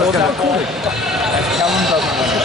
gonna. that recorded? Callum doesn't know.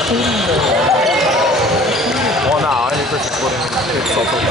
Well, no, I only press recording it's not talking.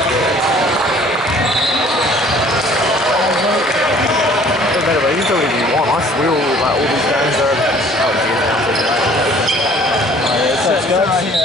Doesn't matter, but you do whatever you want. I swear all like all these games are. Oh, geez, now I'm thinking. Let's go. Right here.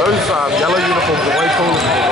Those um, yellow uniforms are way cooler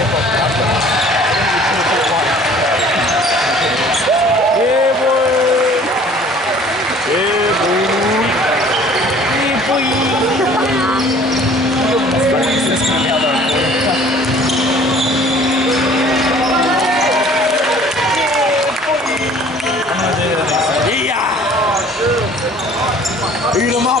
Eat him up!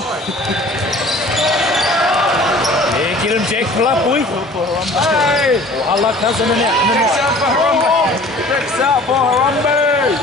Yeah, get him, Jack. Pull up, boy. Hey! Oh, Allah, cousin, in there. In there. out for Harambe! Checks out for Harambe!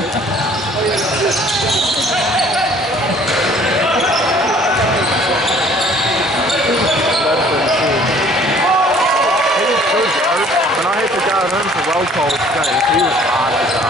He was good, bro. When I had to go home for roll call games, he was hard to go.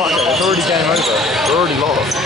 Fuck it, it's already game over. We're already lost.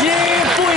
Yeah, boy!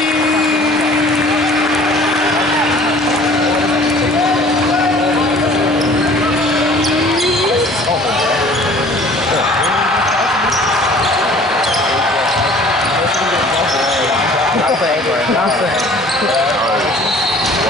Nothing, bro. Nothing.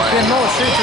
Wait,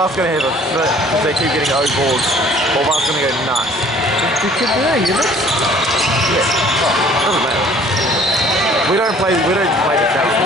Bro, gonna have a fit if they keep getting overboard. Horvath's gonna go nuts. You could do it, you know? Doesn't matter. We don't play. We don't play the challenge.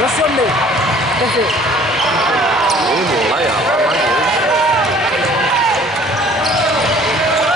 This one, mate. That's it. Ooh, layup. I like it.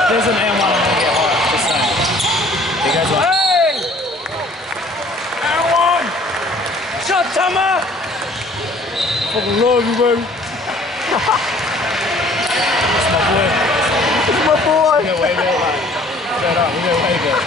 There's an M1 I'm gonna get higher. Just saying. He goes like, Hey! Aaron! Shut Tama! Fucking love you, baby. That's my boy. It's my boy! We go way back, like, straight up, we go way back.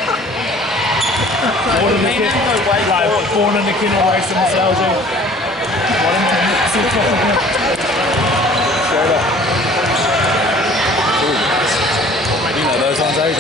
Born in the kennel, like, born in the kennel race in the LG. What am I so fucking good? Straight up. You know those ones, AJ.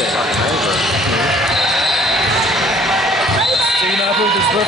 So you know who this real thing is? I did woody woody. Boots. Hey, the miss, bro. Cast the spell on him. Wait, you're oh, Your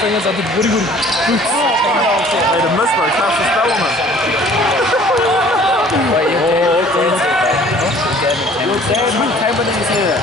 dad who came in his hair.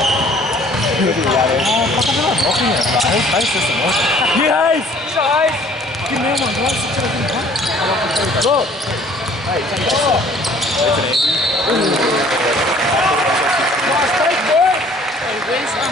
Oh, fucking hell, I'm rocking it. Like, whole face is in order. Yes! Guys! Give me one, guys. Sit down, give me one. Look! Hey, take that. That's an Andy. Nice take, boy! Hey, where's um...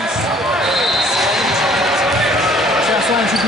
See, I saw him should be in the clip. That's why we get we get nine minutes. That's why no one likes it.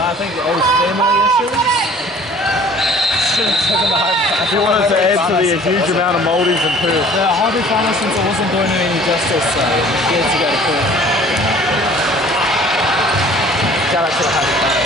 I think it was family issues. The. If you wanted to add to the huge amount of moldies The farmer since it wasn't doing any justice, so he had to go to court. Shout out to the hobby farmer.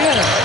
Yeah.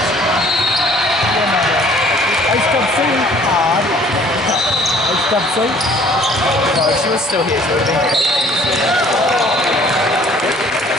Ice Cub C. Ice Cub C. Well, she was still here, she would have been.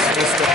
She was still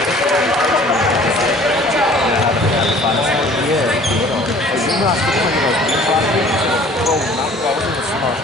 Yeah. You know, I still think it was big fun. Well, I was in the smoke.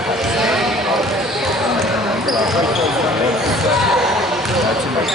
Too much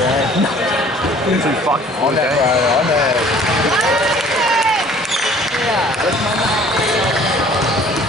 Yeah. Too fucked for On the that, game. bro. On that.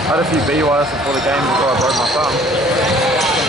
I had a few BYs before the game before I broke my thumb.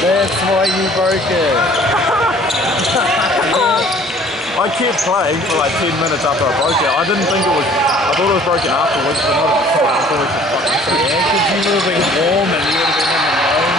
That's why you broke it. I kept playing for like 10 minutes after I broke it. I didn't think it was, I thought it was broken afterwards, but not at the time. I thought it was fucking Yeah, because you would have been warm and you would have been in the rain.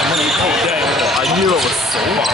And then you cooled down. I knew it was sore.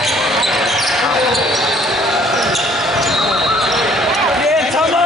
Yeah, Tama!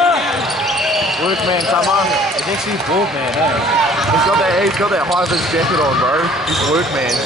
Workman summer. It's actually bored, man, eh? He's got that, he's got that high vis jacket on, bro. He's workman. he's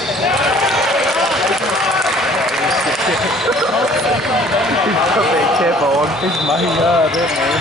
got that cap on. He's mahi hard, that man.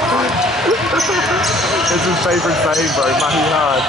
It's his favourite saying, bro. Mahi hard.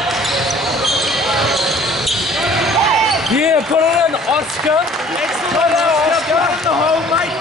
Yeah, put it in, Oscar. Excellent, Oscar. Put it in the hole, mate.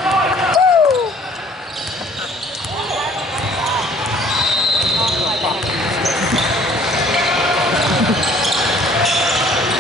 Woo!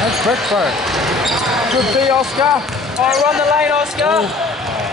That's brick, bro. Good B, Oscar. Oh, run the lane, Oscar. Oh.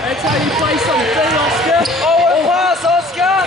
That's how you play some B, Oscar. Oh, what a oh. pass, Oscar.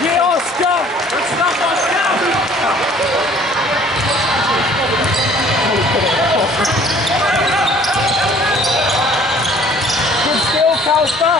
Yeah, Oscar. Good stuff, Oscar. Good skill, Calster.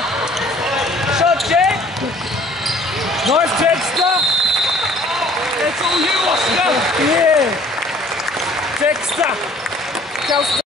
Shot, Jack. Nice, Dexter. It's all you, Oscar. Yeah. Dexter. Calster.